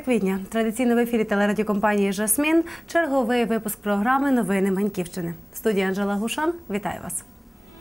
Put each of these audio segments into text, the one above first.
Четвер, 6 квітня. Традиційно в ефірі телерадіокомпанії Жасмін. Черговий випуск програми Новини Маньківщини. В студії Анжела Гушан. Вітаю вас.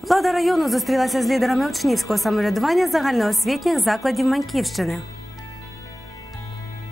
Влада району зустрілася з лідерами учнівського самоврядування загальноосвітніх закладів Маньківщини.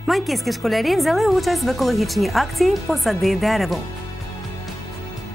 Маньківські школярі взяли участь в екологічній акції Посади дерево.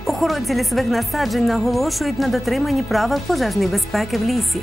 Охоронці лісових насаджень наголошують на дотриманні правил пожежної безпеки в лісі.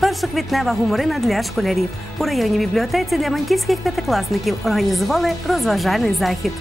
Першоквітнева гуморина для школярів. У районній бібліотеці для маньківських п'ятикласників організували розважальний захід.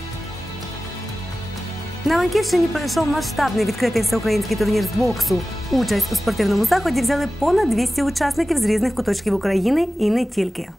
На Маньківщині пройшов масштабний відкритий всеукраїнський турнір з боксу. Участь у спортивному заході взяли понад 200 учасників з різних куточків України і не тільки.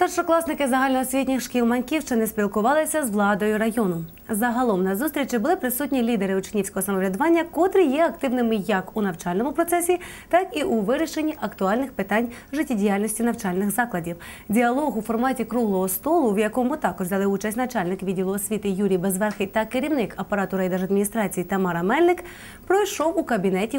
Старшокласники загальноосвітніх шкіл Маньківщини спілкувалися з владою району. Загалом на зустрічі були присутні лідери учнівського самоврядування, котрі є активними як у навчальному процесі, так і у вирішенні актуальних питань життєдіяльності навчальних закладів. Діалог у форматі круглого столу, в якому також взяли участь начальник відділу освіти Юрій Безверхий та керівник апарату райдержадміністрації Тамара Мельник, пройшов у кабінеті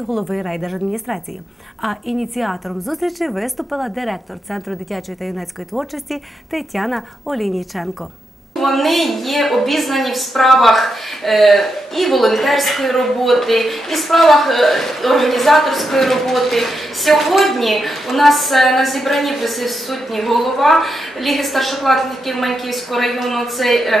голови райдержадміністрації. А ініціатором зустрічі виступила директор центру дитячої та юнацької творчості Тетяна Олінійченко. Вони є обізнані в справах е, і волонтерської роботи, і справах е, організаторської роботи. Сьогодні у нас е, на зібранні присутній голова Ліги старшокласників Маньківського району. Це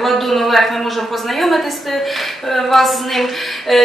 Гладун Олег. Ми можемо познайомитись е, вас з ним.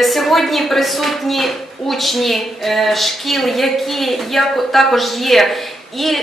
Сьогодні присутні учні шкіл, які також є і.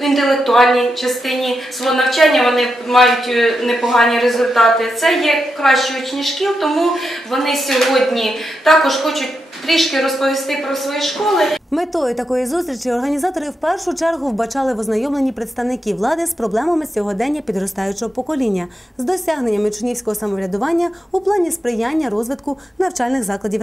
В інтелектуальній частині свого навчання вони мають е, непогані результати. Це є кращі учні шкіл, тому вони сьогодні також хочуть трішки розповісти про свої школи. Метою такої зустрічі організатори в першу чергу вбачали в ознайомленні представників влади з проблемами сьогодення підростаючого покоління, з досягненнями учнівського самоврядування у плані сприяння розвитку навчальних закладів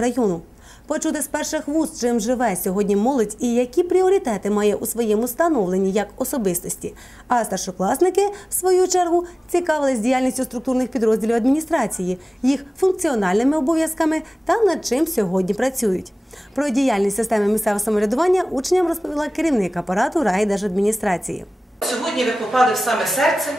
району. Почути з перших вуст, чим живе сьогодні молодь і які пріоритети має у своєму становленні як особистості. А старшокласники, в свою чергу, цікавились діяльністю структурних підрозділів адміністрації, їх функціональними обов'язками та над чим сьогодні працюють. Про діяльність системи місцевого самоврядування учням розповіла керівник апарату райдержадміністрації. Сьогодні ви попали в саме серце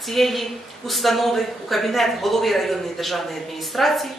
цієї установи у кабінет голови районної державної адміністрації,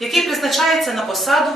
який призначається на посаду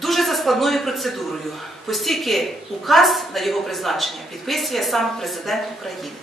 дуже за складною процедурою, оскільки указ на його призначення підписує сам президент України.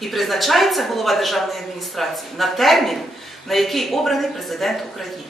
І призначається голова державної адміністрації на термін, на який обраний президент України.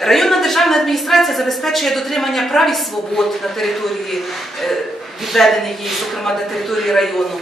Районна державна адміністрація забезпечує дотримання прав і свобод на території е, відведеної їй, зокрема на території району,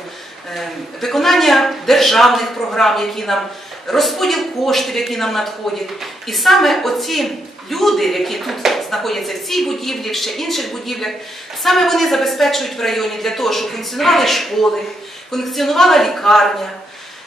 е, виконання державних програм, які нам розподіл коштів, які нам надходять. І саме оці люди, які тут знаходяться в цій будівлі, ще інших будівлях, саме вони забезпечують в районі для того, щоб функціонували школи, функціонувала лікарня,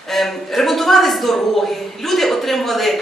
ем, ремонтувались дороги, люди отримували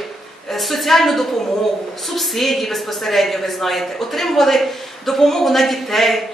е, соціальну допомогу, субсидії безпосередньо, ви знаєте, отримували допомогу на дітей.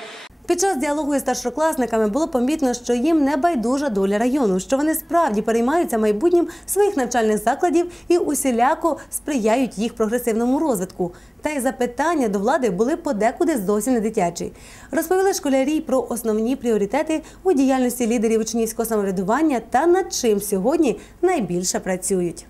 Під час діалогу із старшокласниками було помітно, що їм не байдужа доля району, що вони справді переймаються майбутнім своїх навчальних закладів і усіляко сприяють їх прогресивному розвитку. Та й запитання до влади були подекуди зовсім не дитячі. Розповіли школярі про основні пріоритети у діяльності лідерів учнівського самоврядування та над чим сьогодні найбільше працюють.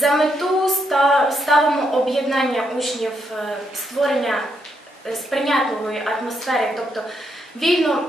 За мету ста- ставимо об'єднання учнів, е, створення е, сприйнятливої атмосфери, тобто вільно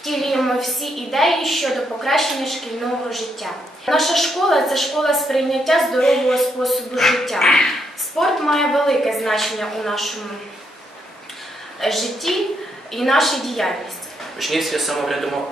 втілюємо всі ідеї щодо покращення шкільного життя. Наша школа це школа сприйняття здорового способу життя. Спорт має велике значення у нашому е, житті і нашій діяльності. Учнівське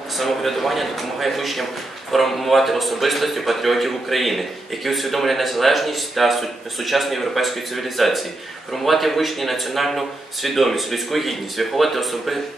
самоврядування допомагає учням формувати особистості патріотів України, які усвідомлюють незалежність та су- сучасну європейської цивілізації, формувати в учні національну свідомість, людську гідність, виховати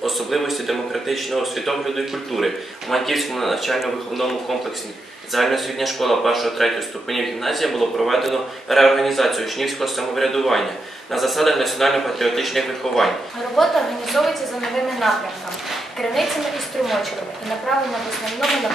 особливості демократичного світогляду і культури у Маньківському навчально-виховному комплексі. Загальноосвітня школа 1-3 ступенів гімназія було проведено реорганізацію учнівського самоврядування на засадах національно-патріотичних виховань. Робота організовується за новими напрямками, криницями і струмочками і направлена в основному на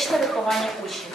патріотичне виховання учнів.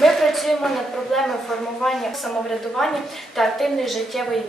Ми працюємо над проблемою формування самоврядування та активної життєвої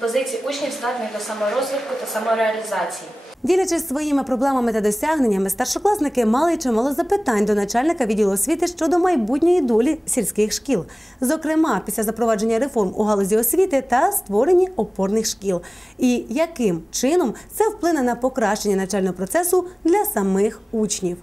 позиції учнів здатних до саморозвитку та самореалізації. Ділячись своїми проблемами та досягненнями, старшокласники мали чимало запитань до начальника відділу освіти щодо майбутньої долі сільських шкіл, зокрема після запровадження реформ у галузі освіти та створення опорних шкіл, і яким чином це вплине на покращення навчального процесу для самих учнів.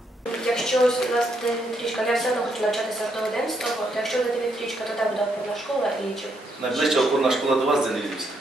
Якщо ось у нас дев'ятирічка, я все одно хочу навчатися до 11, то якщо за дев'ятирічка, то тебе буде опорна школа і чи Найближча опорна школа до вас Зеленівська.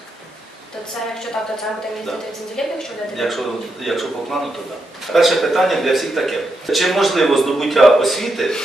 то це якщо так, то це буде місце 30 літ, якщо буде Якщо, якщо по плану, то так. Перше питання для всіх таке. Чи можливо здобуття освіти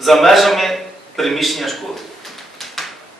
за межами приміщення школи?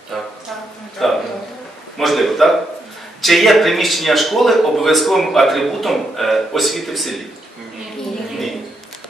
Так. Так. Можливо, так? Чи є приміщення школи обов'язковим атрибутом е, освіти в селі?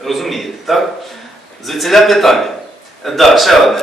Розумієте, так? Звідсіля питання. Так, ще одне.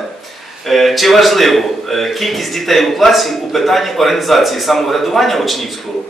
Е, Чи важливо е, кількість дітей у класі у питанні організації самоврядування учнівського,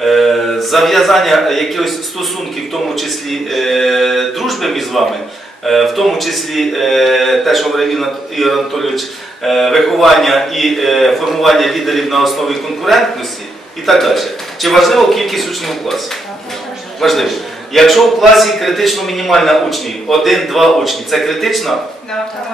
е, зав'язання якихось стосунків, в тому числі е, дружби між вами, е, в тому числі е, те, що говорив Ігор Анатолійович, е, виховання і е, формування лідерів на основі конкурентності і так далі. Чи важливо кількість учнів у класі? Важливо. Якщо в класі критично мінімальна учнів, один-два учні, це критично?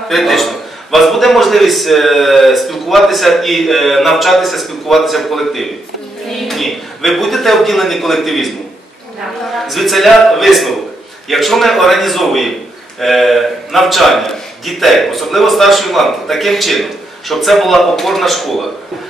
Критично. У вас буде можливість е, спілкуватися і е, навчатися спілкуватися в колективі? Ні. Ви будете обділені колективізмом? Звідсиля висновок. Якщо ми організовуємо е, навчання дітей, особливо старшої ланки, таким чином, щоб це була опорна школа,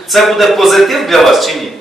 це буде позитив для вас чи ні?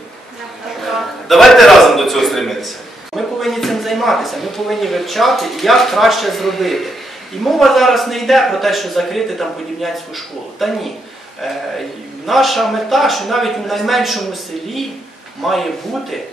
Давайте разом до цього стремитися. Ми повинні цим займатися, ми повинні вивчати, як краще зробити. І мова зараз не йде про те, що закрити там подібнянську школу. Та ні. Е, наша мета, що навіть у найменшому селі має бути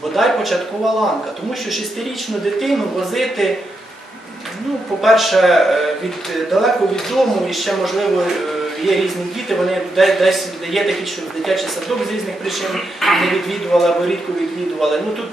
бодай початкова ланка. Тому що шестирічну дитину возити, ну, по-перше, е, від, далеко від дому, і ще, можливо, е, є різні діти, вони де- десь є такі, що в дитячий садок з різних причин не відвідували або рідко відвідували. Ну, тут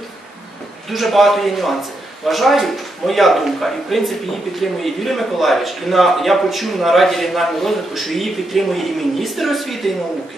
дуже багато є нюансів. Вважаю, моя думка, і в принципі її підтримує Юрій Миколаївич, і на, я почув на Раді регіонального розвитку, що її підтримує і міністр освіти і науки.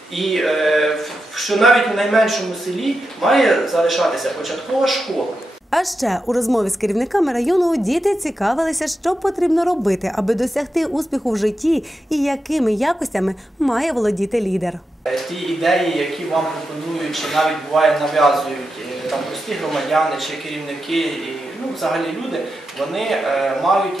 І е, що навіть у найменшому селі має залишатися початкова школа. А ще у розмові з керівниками району діти цікавилися, що потрібно робити, аби досягти успіху в житті і якими якостями має володіти лідер. Е, Ті ідеї, які вам пропонують, чи навіть буває нав'язують е, там прості громадяни чи керівники, і ну, взагалі люди, вони е, мають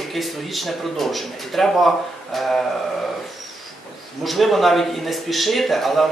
якесь логічне продовження. І треба, е, можливо, навіть і не спішити, але е,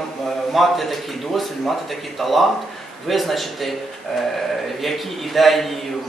мати такий досвід, мати такий талант, визначити, е, які ідеї ну,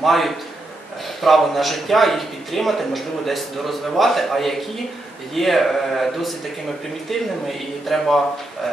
мають право на життя, їх підтримати, можливо, десь дорозвивати, а які є е, досить такими примітивними, і треба е,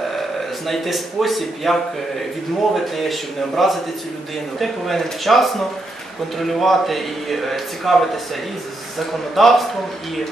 знайти спосіб, як е, відмовити, щоб не образити цю людину. Ти повинен вчасно контролювати і цікавитися і законодавством, і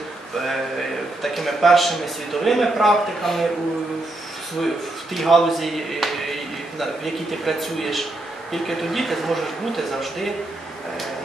такими першими світовими практиками в, тій галузі, в якій ти працюєш. Тільки тоді ти зможеш бути завжди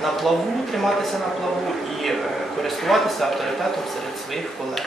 на плаву, триматися на плаву і е, користуватися авторитетом серед своїх колег.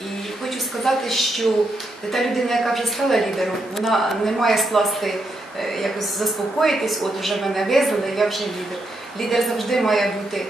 І хочу сказати, що та людина, яка вже стала лідером, вона не має скласти е, якось заспокоїтись, от вже мене визнали, я вже лідер. Лідер завжди має бути,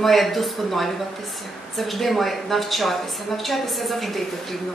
має досконалюватися, завжди має навчатися. Навчатися завжди потрібно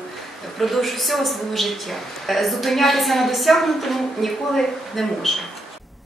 впродовж всього свого життя. Е, Зупинятися на досягнутому ніколи не можна.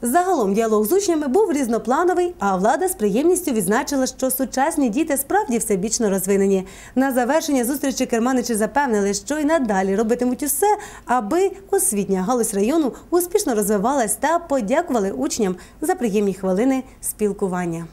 Загалом діалог з учнями був різноплановий, а влада з приємністю відзначила, що сучасні діти справді всебічно розвинені. На завершення зустрічі керманичі запевнили, що й надалі робитимуть усе, аби освітня галузь району успішно розвивалась та подякували учням за приємні хвилини спілкування.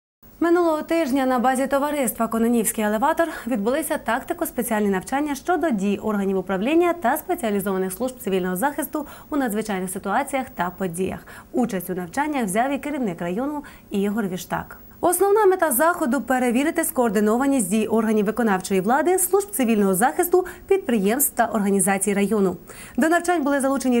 Минулого тижня на базі товариства Кононівський елеватор відбулися тактико-спеціальні навчання щодо дій органів управління та спеціалізованих служб цивільного захисту у надзвичайних ситуаціях та подіях. Участь у навчаннях взяв і керівник району Ігор Віштак. Основна мета заходу перевірити скоординованість дій органів виконавчої влади, служб цивільного захисту, підприємств та організацій району. До навчань були залучені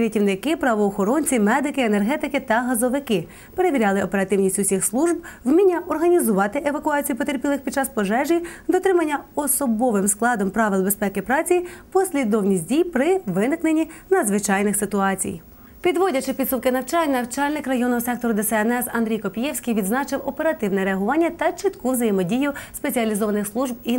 рятівники, правоохоронці, медики, енергетики та газовики. Перевіряли оперативність усіх служб, вміння організувати евакуацію потерпілих під час пожежі, дотримання особовим складом правил безпеки праці, послідовність дій при виникненні надзвичайних ситуацій. Підводячи підсумки навчань, навчальник районного сектору ДСНС Андрій Копієвський відзначив оперативне реагування та чітку взаємодію спеціалізованих служб і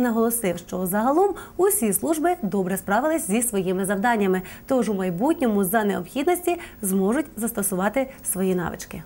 наголосив, що загалом усі служби добре справились зі своїми завданнями, тож у майбутньому за необхідності зможуть застосувати свої навички.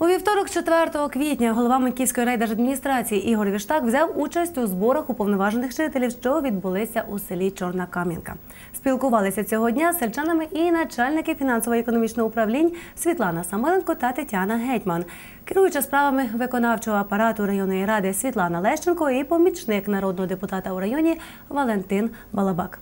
У вівторок, 4 квітня, голова Маньківської райдержадміністрації Ігор Віштак взяв участь у зборах уповноважених жителів, що відбулися у селі Чорна Кам'янка. Спілкувалися цього дня з сельчанами і начальники фінансово-економічного управлінь Світлана Самиленко та Тетяна Гетьман. Керуюча справами виконавчого апарату районної ради Світлана Лещенко і помічник народного депутата у районі Валентин Балабак.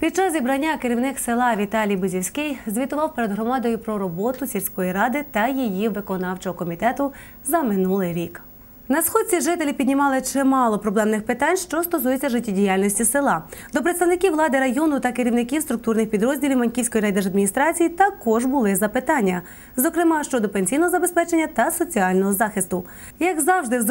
Під час зібрання керівник села Віталій Бузівський звітував перед громадою про роботу сільської ради та її виконавчого комітету за минулий рік. На сходці жителі піднімали чимало проблемних питань, що стосуються життєдіяльності села. До представників влади району та керівників структурних підрозділів Маньківської райдержадміністрації також були запитання, зокрема щодо пенсійного забезпечення та соціального захисту. Як завжди, з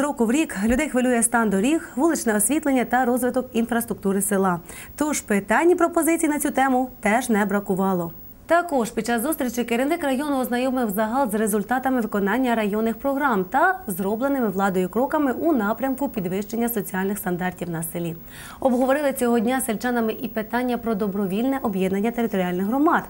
року в рік людей хвилює стан доріг, вуличне освітлення та розвиток інфраструктури села. Тож питань і пропозицій на цю тему теж не бракувало. Також під час зустрічі керівник району ознайомив загал з результатами виконання районних програм та зробленими владою кроками у напрямку підвищення соціальних стандартів на селі. Обговорили цього дня сельчанами і питання про добровільне об'єднання територіальних громад,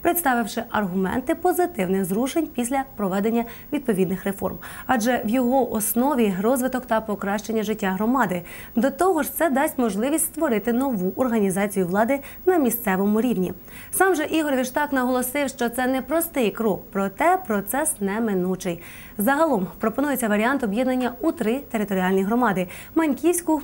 представивши аргументи позитивних зрушень після проведення відповідних реформ. Адже в його основі розвиток та покращення життя громади. До того ж, це дасть можливість створити нову організацію влади на місцевому рівні. Сам же Ігор Віштак наголосив, що це не простий крок, проте процес неминучий. Загалом пропонується варіант об'єднання у три територіальні громади: Маньківську,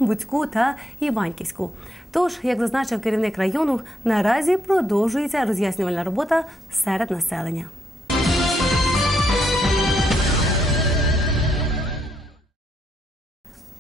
Буцьку та Іваньківську. Тож, як зазначив керівник району, наразі продовжується роз'яснювальна робота серед населення.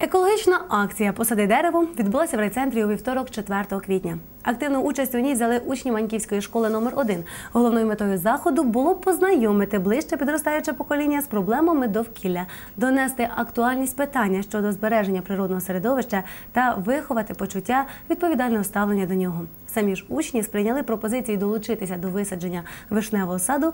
Екологічна акція Посади дерево відбулася в райцентрі у вівторок, 4 квітня. Активну участь у ній взяли учні Маньківської школи номер 1 Головною метою заходу було познайомити ближче підростаюче покоління з проблемами довкілля, донести актуальність питання щодо збереження природного середовища та виховати почуття відповідального ставлення до нього. Самі ж учні сприйняли пропозиції долучитися до висадження вишневого саду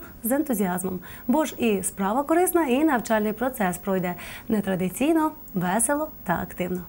з ентузіазмом, бо ж і справа корисна, і навчальний процес пройде нетрадиційно, весело та активно.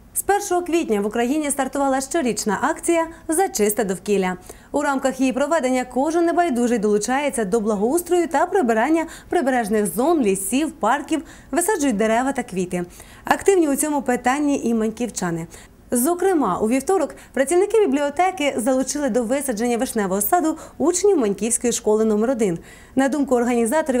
З 1 квітня в Україні стартувала щорічна акція за чисте довкілля. У рамках її проведення кожен небайдужий долучається до благоустрою та прибирання прибережних зон, лісів, парків, висаджують дерева та квіти. Активні у цьому питанні і маньківчани. Зокрема, у вівторок працівники бібліотеки залучили до висадження вишневого саду учнів Маньківської школи номер 1 На думку організаторів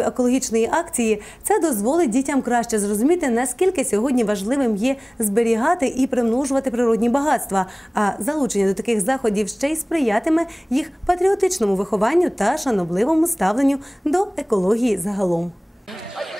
екологічної акції, це дозволить дітям краще зрозуміти, наскільки сьогодні важливим є зберігати і примножувати природні багатства. А залучення до таких заходів ще й сприятиме їх патріотичному вихованню та шанобливому ставленню до екології загалом.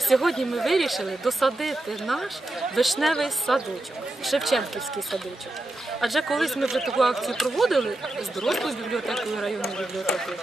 Сьогодні ми вирішили досадити наш вишневий садочок, Шевченківський садочок. Адже колись ми вже таку акцію проводили з дорослою бібліотекою, районною бібліотекою,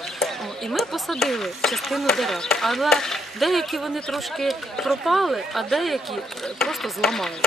і ми посадили частину дерев. Але деякі вони трошки пропали, а деякі е, просто зламали.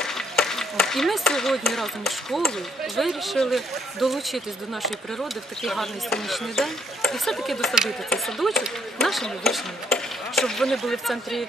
І ми сьогодні разом із школою вирішили долучитись до нашої природи в такий гарний сонячний день і все-таки досадити цей садочок нашими вишнями щоб вони були в центрі,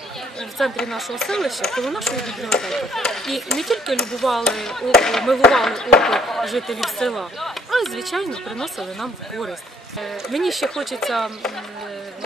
в центрі нашого селища, коло нашої бібліотеки. І не тільки любували око, милували око жителів села, а й, звичайно, приносили нам користь. Е, Мені ще хочеться, е,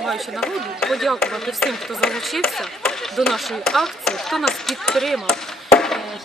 маючи нагоду, подякувати всім, хто залучився до нашої акції, хто нас підтримав.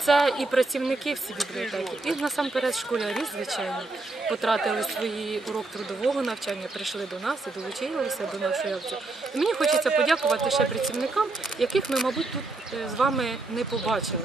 Це і працівники всі бібліотеки, і насамперед школярі, звичайно, потратили свої урок трудового навчання, прийшли до нас і долучилися до нашої акції. Мені хочеться подякувати ще працівникам, яких ми, мабуть, тут е, з вами не побачили.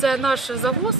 Це наш завоз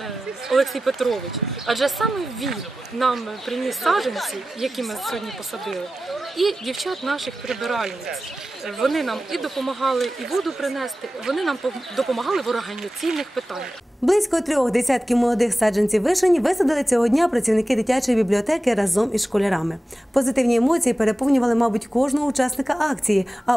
е, Олексій Петрович, адже саме він нам приніс саджанці, які ми сьогодні посадили. і дівчат наших прибиральниць. Вони нам і допомагали і воду принести, вони нам пом- допомагали в організаційних питаннях. Близько трьох десятків молодих саджанців вишень висадили цього дня працівники дитячої бібліотеки разом із школярами. Позитивні емоції переповнювали, мабуть, кожного учасника акції, а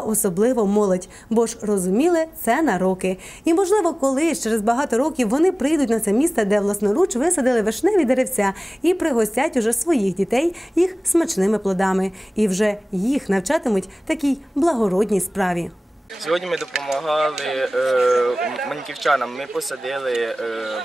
особливо молодь, бо ж розуміли, це на роки. І можливо, колись через багато років вони прийдуть на це місце, де власноруч висадили вишневі деревця і пригостять уже своїх дітей їх смачними плодами. І вже їх навчатимуть такій благородній справі. Сьогодні ми допомагали е, маньківчанам. Ми посадили е,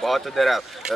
багато дерев. Е,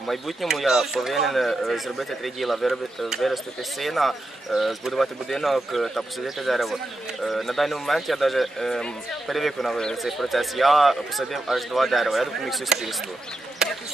в майбутньому я повинен е, зробити три діла: виробити, виростити сина, е, збудувати будинок е, та посадити дерево. Е, на даний момент я навіть е, перевиконав цей процес. Я посадив аж два дерева. Я допоміг суспільству,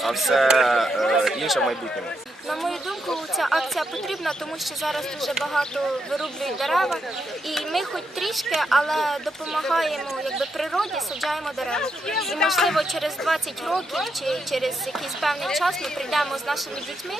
а все е, інше в майбутньому. На мою думку, ця акція потрібна, тому що зараз дуже багато вирублюють дерева, і ми хоч трішки, але допомагаємо якби природі, саджаємо дерева. І можливо через 20 років чи через якийсь певний час ми прийдемо з нашими дітьми.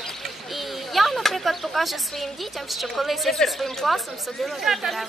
І я, наприклад, покажу своїм дітям, що колись я зі своїм класом садила тут дерева.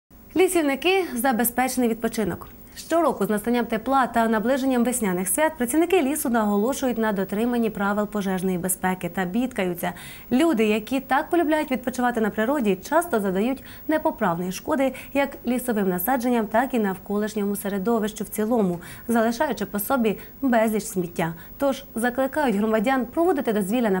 Лісівники за безпечний відпочинок. Щороку з настанням тепла та наближенням весняних свят працівники лісу наголошують на дотриманні правил пожежної безпеки та бідкаються. Люди, які так полюбляють відпочивати на природі, часто задають непоправної шкоди як лісовим насадженням, так і навколишньому середовищу в цілому, залишаючи по собі безліч сміття. Тож закликають громадян проводити дозвілля на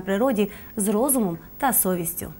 природі з розумом та совістю.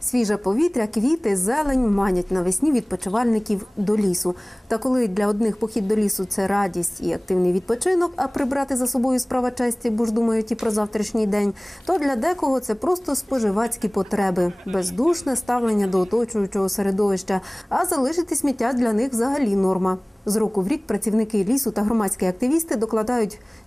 Свіже повітря, квіти, зелень манять навесні відпочивальників до лісу. Та коли для одних похід до лісу це радість і активний відпочинок, а прибрати за собою справа честі, бо ж думають і про завтрашній день, то для декого це просто споживацькі потреби, бездушне ставлення до оточуючого середовища, а залишити сміття для них взагалі норма. З року в рік працівники лісу та громадські активісти докладають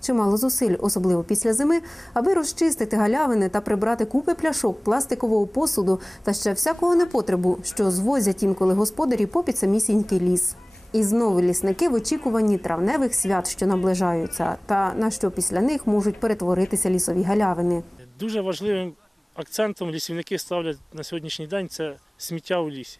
чимало зусиль, особливо після зими, аби розчистити галявини та прибрати купи пляшок, пластикового посуду та ще всякого непотребу, що звозять інколи господарі попід самісінький ліс. І знову лісники в очікуванні травневих свят, що наближаються, та на що після них можуть перетворитися лісові галявини. Дуже важливим акцентом лісівники ставлять на сьогоднішній день це сміття у лісі.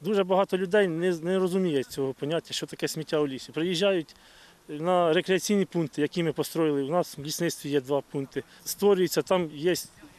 Дуже багато людей не, не розуміють цього поняття, що таке сміття у лісі. Приїжджають на рекреаційні пункти, які ми построїли. У нас в лісництві є два пункти. Створюється, там є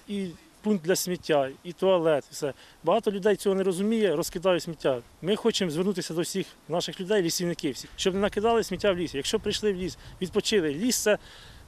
і пункт для сміття, і туалет. Все. Багато людей цього не розуміє, розкидають сміття. Ми хочемо звернутися до всіх наших людей, лісівників, щоб не накидали сміття в лісі. Якщо прийшли в ліс, відпочили. Ліс це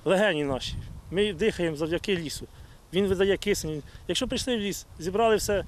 легені наші. Ми дихаємо завдяки лісу. Він видає кисень. Якщо прийшли в ліс, зібрали все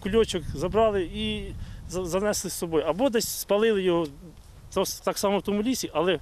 кульочок, забрали і занесли з собою. Або десь спалили його так само в тому лісі, але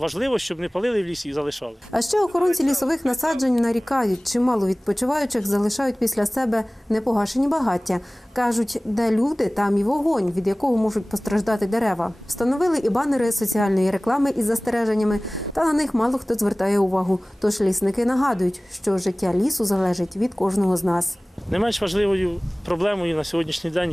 важливо, щоб не палили в лісі і залишали. А ще охоронці лісових насаджень нарікають, чимало відпочиваючих залишають після себе непогашені багаття. Кажуть, де люди, там і вогонь, від якого можуть постраждати дерева. Встановили і банери соціальної реклами із застереженнями, та на них мало хто звертає увагу. Тож лісники нагадують, що життя лісу залежить від кожного з нас. Не менш важливою проблемою на сьогоднішній день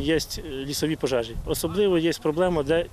є лісові пожежі. Особливо є проблема для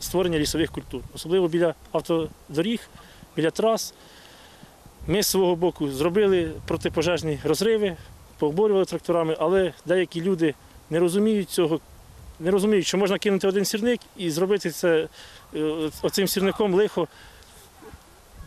створення лісових культур, особливо біля автодоріг, біля трас. Ми з свого боку зробили протипожежні розриви, пооборювали тракторами, але деякі люди не розуміють цього, не розуміють, що можна кинути один сірник і зробити це е, оцим сірником лихо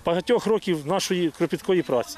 багатьох років нашої кропіткої праці.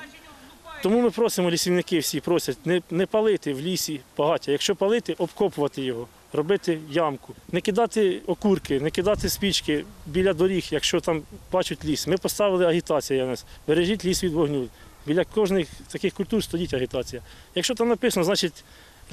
Тому ми просимо лісівники всі просять не, не палити в лісі багаття. Якщо палити, обкопувати його, робити ямку, не кидати окурки, не кидати спічки біля доріг, якщо там бачать ліс. Ми поставили агітацію. я нас, Бережіть ліс від вогню. Біля кожних таких культур стоїть агітація. Якщо там написано, значить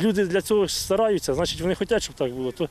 люди для цього стараються, значить вони хочуть, щоб так було. То,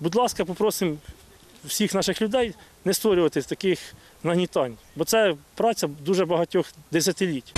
будь ласка, попросимо всіх наших людей не створювати таких нагнітань, бо це праця дуже багатьох десятиліть.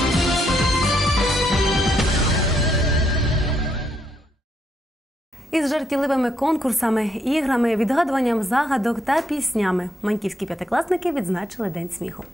Із жартівливими конкурсами, іграми, відгадуванням загадок та піснями маньківські п'ятикласники відзначили День сміху.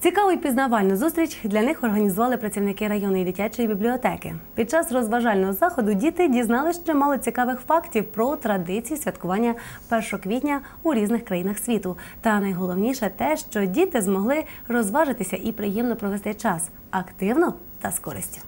Цікаву і пізнавальну зустріч для них організували працівники районної дитячої бібліотеки. Під час розважального заходу діти дізналися чимало цікавих фактів про традиції святкування 1 квітня у різних країнах світу. Та найголовніше те, що діти змогли розважитися і приємно провести час, активно та з користю.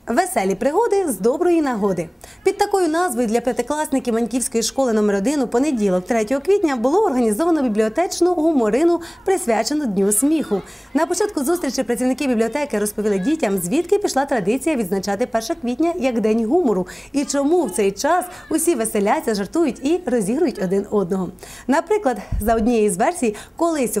Веселі пригоди з доброї нагоди. Під такою назвою для п'ятикласників Маньківської школи номер 1 у понеділок, 3 квітня, було організовано бібліотечну гуморину, присвячену Дню сміху. На початку зустрічі працівники бібліотеки розповіли дітям, звідки пішла традиція відзначати 1 квітня як День гумору і чому в цей час усі веселяться, жартують і розігрують один одного. Наприклад, за однією з версій, колись у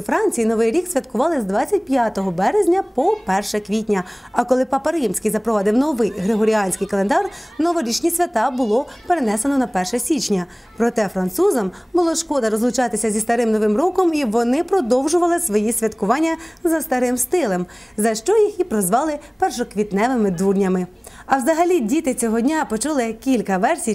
Франції новий рік святкували з 25 березня по 1 квітня. А коли Папа Римський запровадив новий григоріанський календар, новорічні свята було перенесено на 1 січня. Проте французам було шкода розлучатися зі старим новим роком, і вони продовжували свої святкування за старим стилем, за що їх і прозвали першоквітневими дурнями. А взагалі діти цього дня почули кілька версій,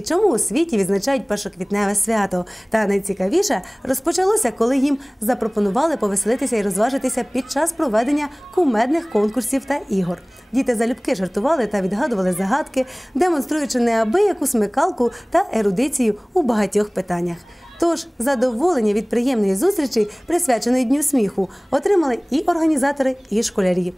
чому у світі відзначають першоквітневе свято. Та найцікавіше розпочалося, коли їм запропонували повеселитися і розважитися під час проведення кумедних конкурсів та ігор. Діти залюбки жартували та відгадували загадки, демонструючи неабияку смикалку та ерудицію у багатьох питаннях. Тож задоволення від приємної зустрічі, присвяченої дню сміху, отримали і організатори, і школярі.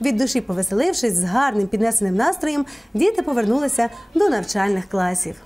Від душі повеселившись з гарним піднесеним настроєм, діти повернулися до навчальних класів.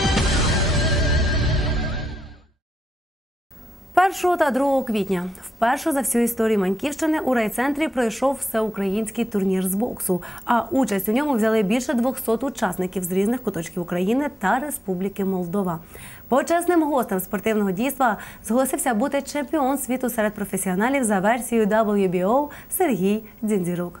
1 та 2 квітня вперше за всю історію Маньківщини у райцентрі пройшов всеукраїнський турнір з боксу. А участь у ньому взяли більше 200 учасників з різних куточків України та Республіки Молдова. Почесним гостем спортивного дійства зголосився бути чемпіон світу серед професіоналів за версією WBO Сергій Дзіндзірук.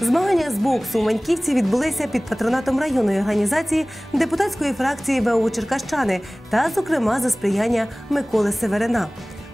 Змагання з боксу у Маньківці відбулися під патронатом районної організації депутатської фракції ВО Черкащани та, зокрема, за сприяння Миколи Северина.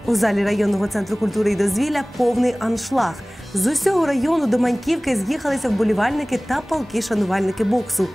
У залі районного центру культури і дозвілля повний аншлаг. З усього району до Маньківки з'їхалися вболівальники та палки-шанувальники боксу.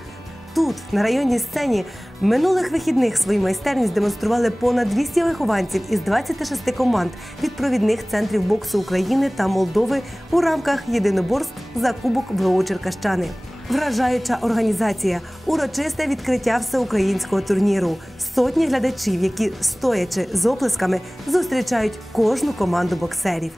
Тут, на районній сцені, минулих вихідних свою майстерність демонстрували понад 200 вихованців із 26 команд від провідних центрів боксу України та Молдови у рамках єдиноборств за Кубок ВО Черкащани. Вражаюча організація, урочисте відкриття всеукраїнського турніру, сотні глядачів, які стоячи з оплесками, зустрічають кожну команду боксерів.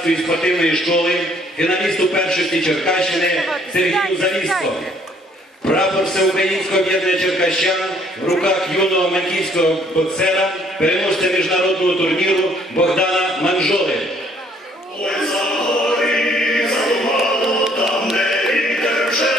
Дитячо-юнацької спортивної школи, фіналісту першості Черкащини Сергію Заліско. Прапор Всеукраїнського об'єднання Черкащан в руках юного маньківського боксера, переможця міжнародного турніру Богдана Манжоли.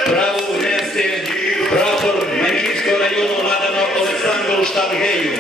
Право внести прапор Маньківського району надано Олександру Штангею.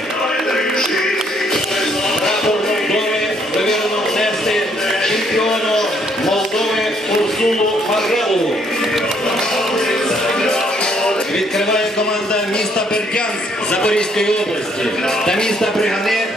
Запорізької області та міста Бригани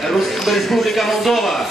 Республіка Молдова.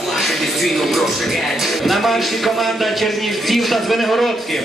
На марші команда Чернівців та Звенигородки.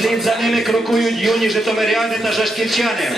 Слід за ними крокують юні житомиряни та жашківчани.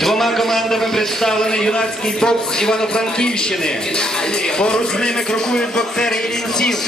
Двома командами представлений юнацький бокс Івано-Франківщини. Поруч з ними крокують боксери Іллінців.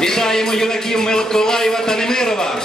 Вітаємо юнаків Миколаєва та Немирова.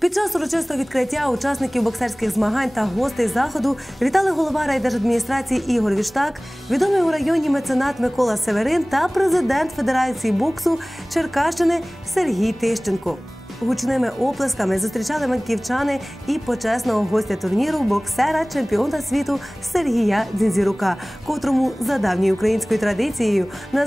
Під час урочистого відкриття учасників боксерських змагань та гостей заходу вітали голова райдержадміністрації Ігор Віштак, відомий у районі меценат Микола Северин та президент Федерації боксу Черкащини Сергій Тищенко. Гучними оплесками зустрічали маньківчани і почесного гостя турніру боксера чемпіона світу Сергія Дзінзірука, котрому за давньою українською традицією на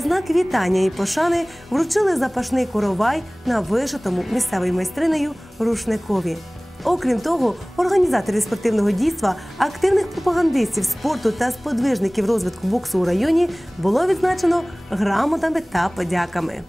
знак вітання і пошани вручили запашний коровай на вишитому місцевою майстринею рушникові. Окрім того, організаторів спортивного дійства, активних пропагандистів спорту та сподвижників розвитку боксу у районі було відзначено грамотами та подяками.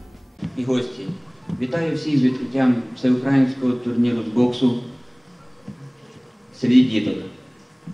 і гості. Вітаю всіх з відкриттям всеукраїнського турніру з боксу серед діток.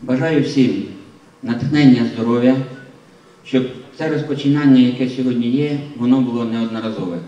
Бажаю всім натхнення, здоров'я, щоб це розпочинання, яке сьогодні є, воно було неодноразове.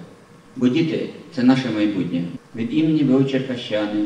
Бо діти це наше майбутнє. Від імені ВО Черкащани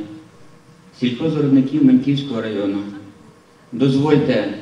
сільхозвиробників Маньківського району. Дозвольте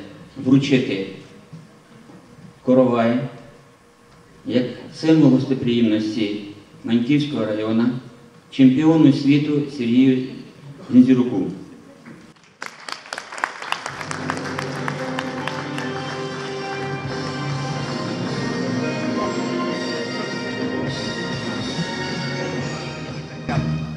вручити коровай як символ гостеприємності Маньківського району чемпіону світу Сергію Зінзіруку.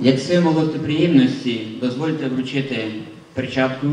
Як символ гостеприємності дозвольте вручити перчатку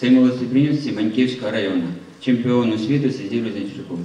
символ гостеприємності Маньківського району, чемпіону світу Сидіру Зінчуку.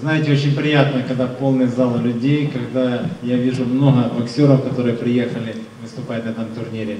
Знаете, очень приятно, когда полный зал людей, когда я вижу много боксеров, которые приехали выступать на этом турнире.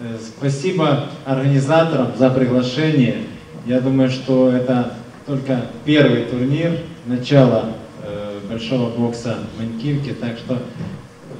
Э, Спасибо организаторам за приглашение. Я думаю, что это только первый турнир, начало э, большого бокса в Манькивке. Так что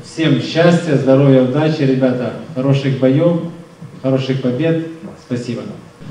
всем счастья, здоровья, удачи, ребята, хороших боев, хороших побед. Спасибо.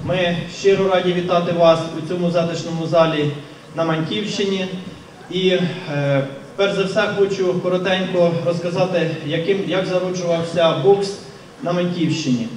Ми щиро раді вітати вас у цьому затишному залі На Маньківщині. І е, перш за все хочу коротенько розказати, яким, як зароджувався бокс на Маньківщині.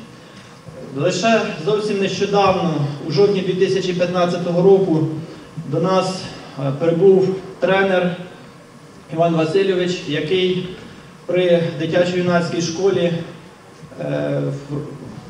Лише зовсім нещодавно, у жовтні 2015 року, до нас е, прибув тренер Іван Васильович, який при дитячо-юнацькій школі е,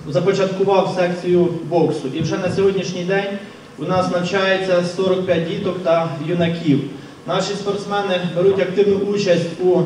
започаткував секцію боксу. І вже на сьогоднішній день у нас навчається 45 діток та юнаків. Наші спортсмени беруть активну участь у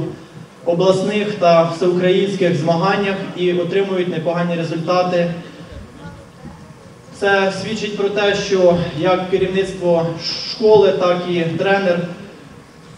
обласних та всеукраїнських змаганнях і отримують непогані результати. Це свідчить про те, що як керівництво школи, так і тренер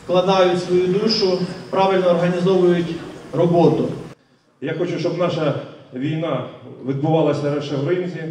вкладають свою душу, правильно організовують роботу. Я хочу, щоб наша війна відбувалася лише в ринзі.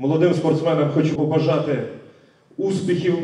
Молодим спортсменам хочу побажати успіхів.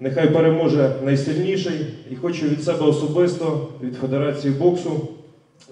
Нехай переможе найсильніший. І хочу від себе особисто, від Федерації боксу,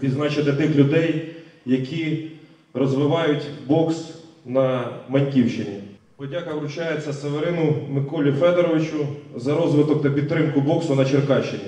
відзначити тих людей, які розвивають бокс на Маньківщині. Подяка вручається Северину Миколі Федоровичу за розвиток та підтримку боксу на Черкащині.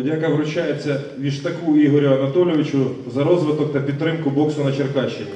Подяка вручається Віштаку Ігорю Анатолійовичу за розвиток та підтримку боксу на Черкащині.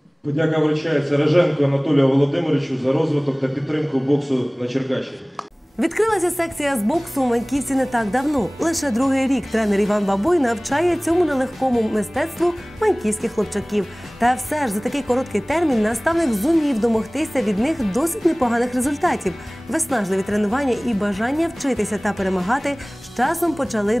Подяка вручається Реженку Анатолію Володимировичу за розвиток та підтримку боксу на Черкащині. Відкрилася секція з боксу у Маньківці не так давно. Лише другий рік тренер Іван Бабой навчає цьому нелегкому мистецтву маньківських хлопчаків. Та все ж за такий короткий термін наставник зумів домогтися від них досить непоганих результатів. Виснажливі тренування і бажання вчитися та перемагати з часом почали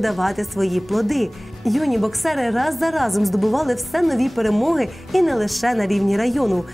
давати свої плоди. Юні боксери раз за разом здобували все нові перемоги і не лише на рівні району.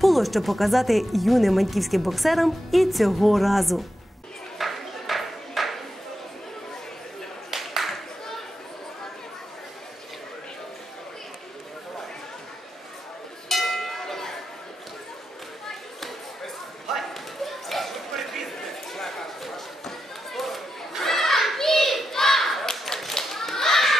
Було що показати юним маньківським боксерам і цього разу.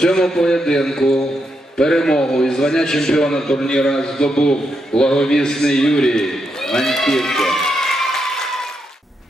У цьому поєдинку перемогу і звання чемпіона турніра здобув благовісний Юрій Маньківка.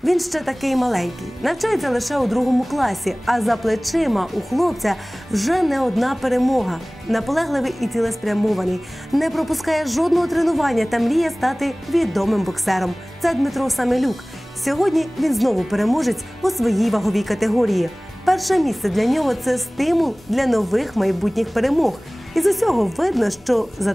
Він Він ще такий маленький, навчається лише у другому класі, а за плечима у хлопця вже не одна перемога. Наполегливий і цілеспрямований, не пропускає жодного тренування та мріє стати відомим боксером. Це Дмитро Самелюк. Сьогодні він знову переможець у своїй ваговій категорії. Перше місце для нього це стимул для нових майбутніх перемог. І з усього видно, що за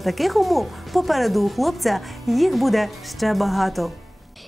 таких умов попереду у хлопця їх буде ще багато.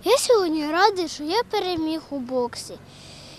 Я сьогодні радий, що я переміг у боксі.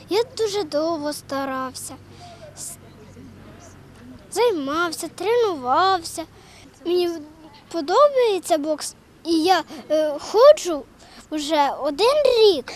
Я дуже довго старався, займався, тренувався. Мені подобається бокс, і я е, ходжу вже один рік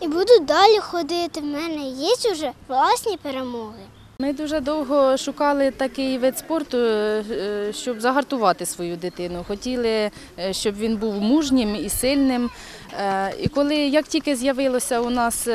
і буду далі ходити. В мене є вже власні перемоги. Ми дуже довго шукали такий вид спорту, е, щоб загартувати свою дитину. Хотіли, е, щоб він був мужнім і сильним. Е, І коли як тільки з'явилося у нас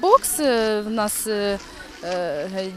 бокс, в нас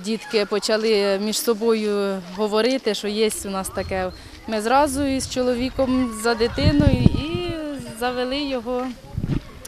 дітки почали між собою говорити, що є у нас таке. Ми зразу із чоловіком за дитиною і завели його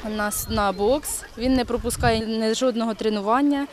на, на бокс. Він не пропускає жодного тренування.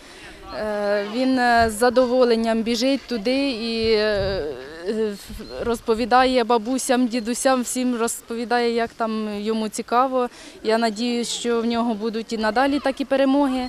Е, Він е, з задоволенням біжить туди і е, розповідає бабусям, дідусям, всім розповідає, як там йому цікаво. Я сподіваюся, що в нього будуть і надалі такі перемоги.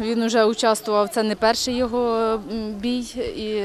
Він вже участвував, це не перший його бій, і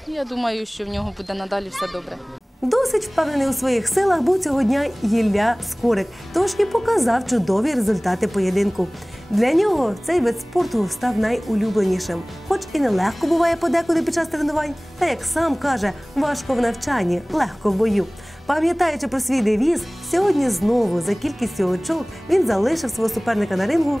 я думаю, що в нього буде надалі все добре. Досить впевнений у своїх силах був цього дня Єлля Скорик, тож і показав чудові результати поєдинку. Для нього цей вид спорту став найулюбленішим, хоч і нелегко буває подекуди під час тренувань, та як сам каже, важко в навчанні, легко в бою. Пам'ятаючи про свій девіз, сьогодні знову за кількістю очок він залишив свого суперника на рингу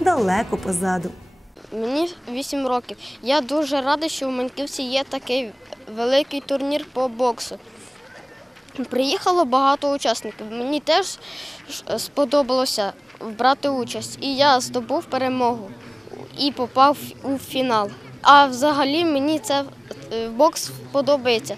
далеко позаду. Мені 8 років. Я дуже радий, що в Маньківці є такий великий турнір по боксу. Приїхало багато учасників. Мені теж сподобалося брати участь. І я здобув перемогу і попав у фінал. А взагалі мені це е, бокс подобається,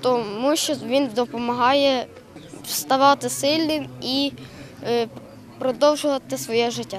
тому що він допомагає ставати сильним і е, продовжувати своє життя.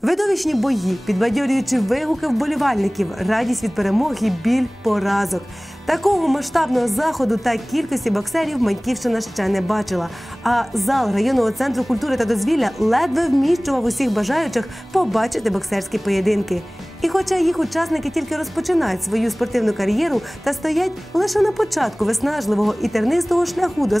Видовищні бої, підбадьорюючи вигуки вболівальників, радість від перемог і біль поразок. Такого масштабного заходу та кількості боксерів Маньківщина ще не бачила. А зал районного центру культури та дозвілля ледве вміщував усіх бажаючих побачити боксерські поєдинки. І хоча їх учасники тільки розпочинають свою спортивну кар'єру та стоять лише на початку виснажливого і тернистого шляху до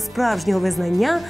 справжнього визнання,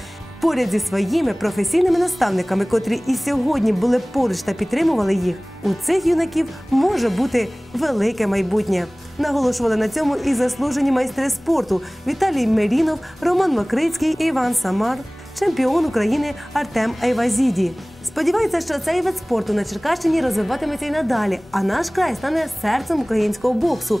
Поряд зі своїми професійними наставниками, котрі і сьогодні були поруч та підтримували їх, у цих юнаків може бути велике майбутнє. Наголошували на цьому і заслужені майстри спорту Віталій Мерінов, Роман Макрицький, Іван Самар, чемпіон України Артем Айвазіді. Сподівається, що цей вид спорту на Черкащині розвиватиметься і надалі, а наш край стане серцем українського боксу.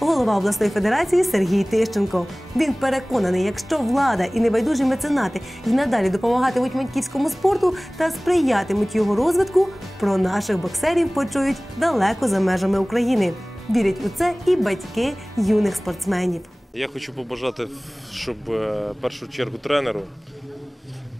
Голова обласної федерації Сергій Тищенко. Він переконаний, якщо влада і небайдужі меценати і надалі допомагатимуть маньківському спорту та сприятимуть його розвитку, про наших боксерів почують далеко за межами України. Вірять у це і батьки юних спортсменів. Я хочу побажати, щоб е, в першу чергу тренеру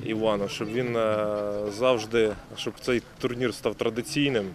Івану, щоб він е, завжди, щоб цей турнір став традиційним,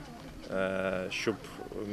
е, щоб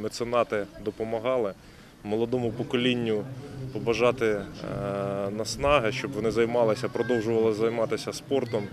меценати допомагали молодому поколінню побажати наснаги, щоб вони займалися, продовжували займатися спортом.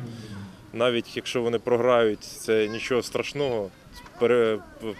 Навіть якщо вони програють, це нічого страшного.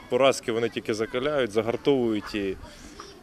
Поразки вони тільки закаляють, загартовують і,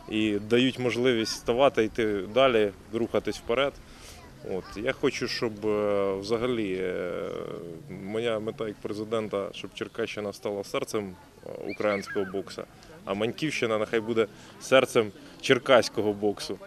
і дають можливість ставати, йти далі, рухатись вперед. От. Я хочу, щоб е, взагалі е, моя мета як президента, щоб Черкащина стала серцем е, українського боксу, а Маньківщина нехай буде серцем черкаського боксу.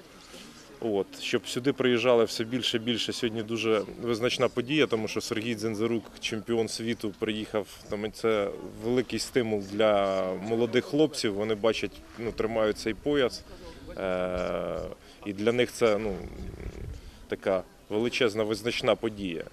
От, щоб сюди приїжджали все більше і більше. Сьогодні дуже визначна подія, тому що Сергій Дзензарук, чемпіон світу, приїхав. Тому це великий стимул для молодих хлопців. Вони бачать, ну, тримають цей пояс. Е- і для них це ну, така величезна визначна подія.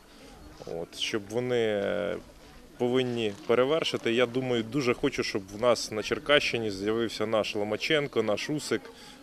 От, щоб вони повинні перевершити. Я думаю, дуже хочу, щоб в нас на Черкащині з'явився наш Ломаченко, наш Усик,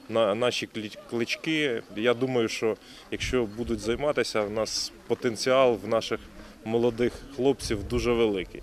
на, наші клички. Я думаю, що якщо будуть займатися, в нас потенціал в наших молодих хлопців дуже великий.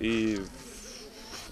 І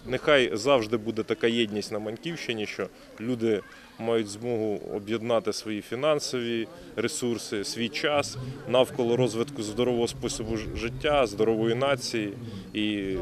нехай завжди буде така єдність на Маньківщині, що люди мають змогу об'єднати свої фінансові ресурси, свій час навколо розвитку здорового способу життя, здорової нації. І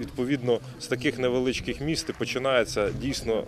відповідно з таких невеличких міст починається дійсно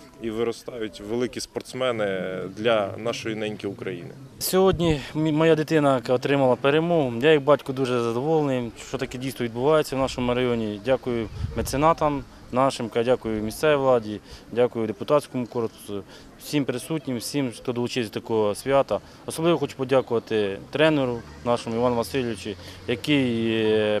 і виростають великі спортсмени для нашої неньки України. Сьогодні моя дитина яка отримала перемогу. Я як батько дуже задоволений, що таке дійство відбувається в нашому районі. Дякую меценатам нашим, дякую місцевій владі, дякую депутатському корпусу, всім присутнім, всім, хто долучився до такого свята. Особливо хочу подякувати тренеру нашому Івану Васильовичу, який е,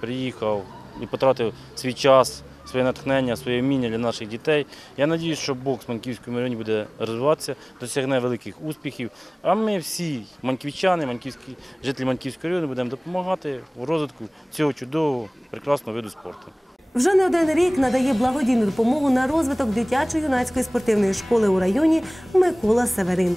приїхав і потратив свій час. Своє натхнення, своє вміння для наших дітей. Я сподіваюся, що бокс в Манківському районі буде розвиватися, досягне великих успіхів. А ми всі, манківчани, манківські, жителі Манківського району, будемо допомагати в розвитку цього чудового, прекрасного виду спорту. Вже не один рік надає благодійну допомогу на розвиток дитячо-юнацької спортивної школи у районі Микола Северин.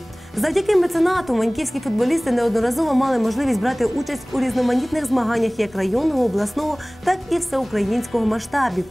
Завдяки меценату маньківські футболісти неодноразово мали можливість брати участь у різноманітних змаганнях як районного, обласного, так і всеукраїнського масштабів.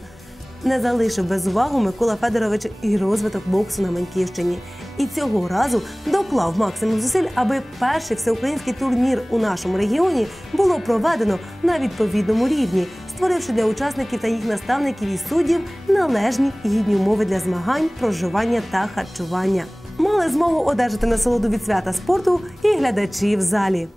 Не залишив без уваги Микола Федорович і розвиток боксу на Маньківщині. І цього разу доклав максимум зусиль, аби перший всеукраїнський турнір у нашому регіоні було проведено на відповідному рівні, створивши для учасників та їх наставників і суддів належні гідні умови для змагань, проживання та харчування. Мали змогу одержати насолоду від свята спорту і глядачі в залі.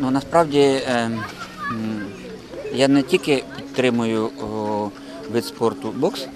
Ну насправді е, я не тільки підтримую о, вид спорту бокс,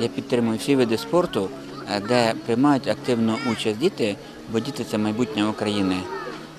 я підтримую всі види спорту, е, де приймають активну участь діти, бо діти це майбутнє України.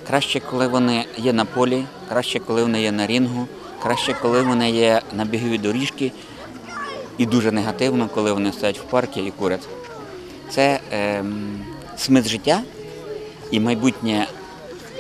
Краще, коли вони є на полі, краще, коли вони є на рінгу, краще, коли вони є на біговій доріжці, і дуже негативно, коли вони стоять в парку і курять. Це ем, смисл життя і майбутнє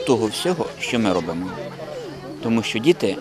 того всього, що ми робимо. Тому що діти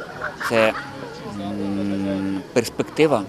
це перспектива,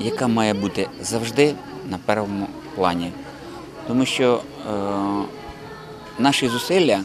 яка має бути завжди на першому плані. Тому що е, наші зусилля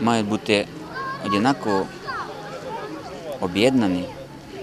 мають бути однаково об'єднані,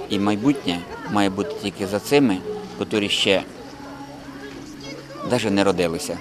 і майбутнє має бути тільки за цими, які ще навіть не родилися,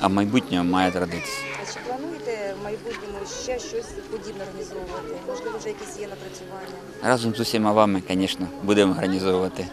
а майбутнє має родитися. А чи плануєте в майбутньому ще щось подібне організовувати? Можливо, вже якісь є напрацювання? Разом з усіма вами, звісно, будемо організовувати.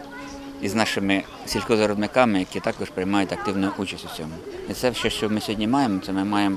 І з нашими сільськозаробниками, які також приймають активну участь у цьому. І це все, що ми сьогодні маємо, це ми маємо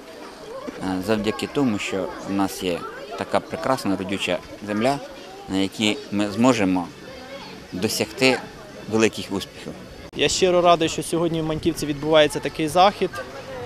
е, завдяки тому, що у нас є така прекрасна родюча земля, на якій ми зможемо досягти великих успіхів. Я щиро радий, що сьогодні в Маньківці відбувається такий захід,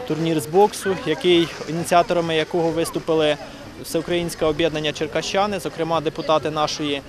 турнір з боксу, який ініціаторами якого виступили Всеукраїнське об'єднання Черкащани, зокрема депутати нашої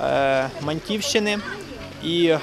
е, Маньківщини. І е,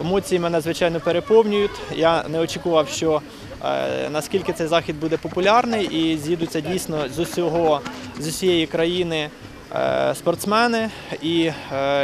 емоції мене звичайно переповнюють. Я не очікував, що е, наскільки цей захід буде популярний і з'їдуться дійсно з усього з усієї країни е, спортсмени. І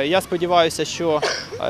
я сподіваюся, що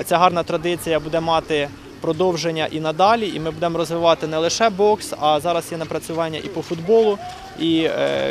ця гарна традиція буде мати продовження і надалі. І ми будемо розвивати не лише бокс, а зараз є напрацювання і по футболу. І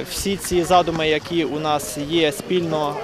всі ці задуми, які у нас є спільно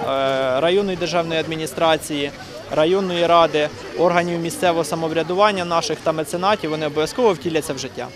районної державної адміністрації, районної ради, органів місцевого самоврядування наших та меценатів, вони обов'язково втіляться в життя.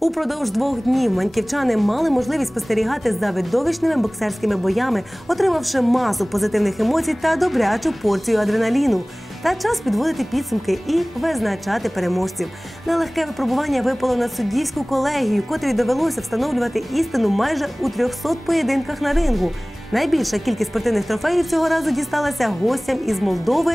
Упродовж двох днів маньківчани мали можливість спостерігати за видовищними боксерськими боями, отримавши масу позитивних емоцій та добрячу порцію адреналіну. Та час підводити підсумки і визначати переможців. Нелегке випробування випало на суддівську колегію, котрій довелося встановлювати істину майже у 300 поєдинках на рингу. Найбільша кількість спортивних трофеїв цього разу дісталася гостям із Молдови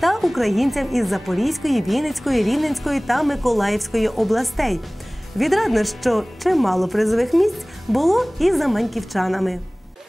та українцям із Запорізької, Вінницької, Рівненської та Миколаївської областей. Відрадно, що чимало призових місць було і за маньківчанами.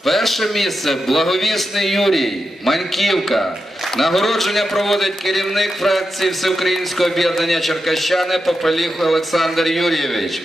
Перше місце благовісний Юрій, Маньківка. Нагородження проводить керівник фракції Всеукраїнського об'єднання Черкащани Попеліх Олександр Юрійович.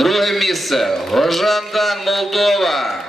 Друге місце Гожандан Молдова.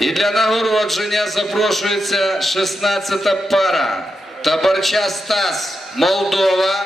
І для нагородження запрошується 16-та пара. Табарча Стас Молдова.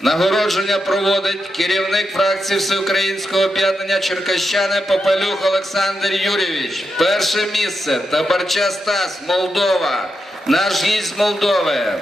Нагородження проводить керівник фракції Всеукраїнського об'єднання Черкащани Попелюх Олександр Юрійович. Перше місце Табарча Стас, Молдова. Наш гість з Молдови.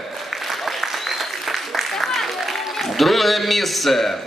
Друге місце.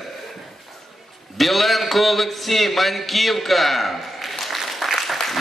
Біленко Олексій, Маньківка.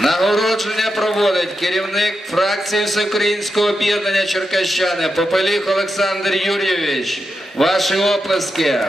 Нагородження проводить керівник фракції Всеукраїнського об'єднання Черкащани Попеліх Олександр Юрійович. Ваші оплески.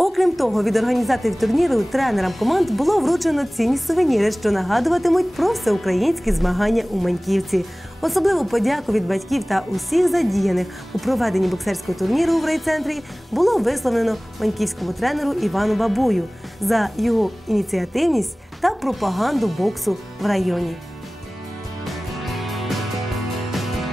Окрім того, від організаторів турніру тренерам команд було вручено цінні сувеніри, що нагадуватимуть про всеукраїнські змагання у Маньківці. Особливу подяку від батьків та усіх задіяних у проведенні боксерського турніру в райцентрі було висловлено маньківському тренеру Івану Бабую за його ініціативність та пропаганду боксу в районі.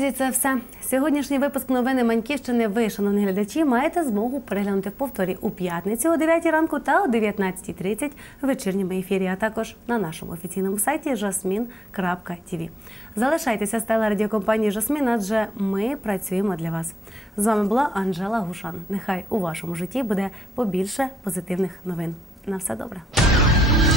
Друзі, це все. Сьогоднішній випуск новини Маньківщини. Ви, шановні глядачі, маєте змогу переглянути в повторі у п'ятницю о 9 ранку та о 19.30 в вечірньому ефірі, а також на нашому офіційному сайті jasmin.tv. Залишайтеся з телерадіокомпанією Жасмін, адже ми працюємо для вас. З вами була Анжела Гушан. Нехай у вашому житті буде побільше позитивних новин. На все добре.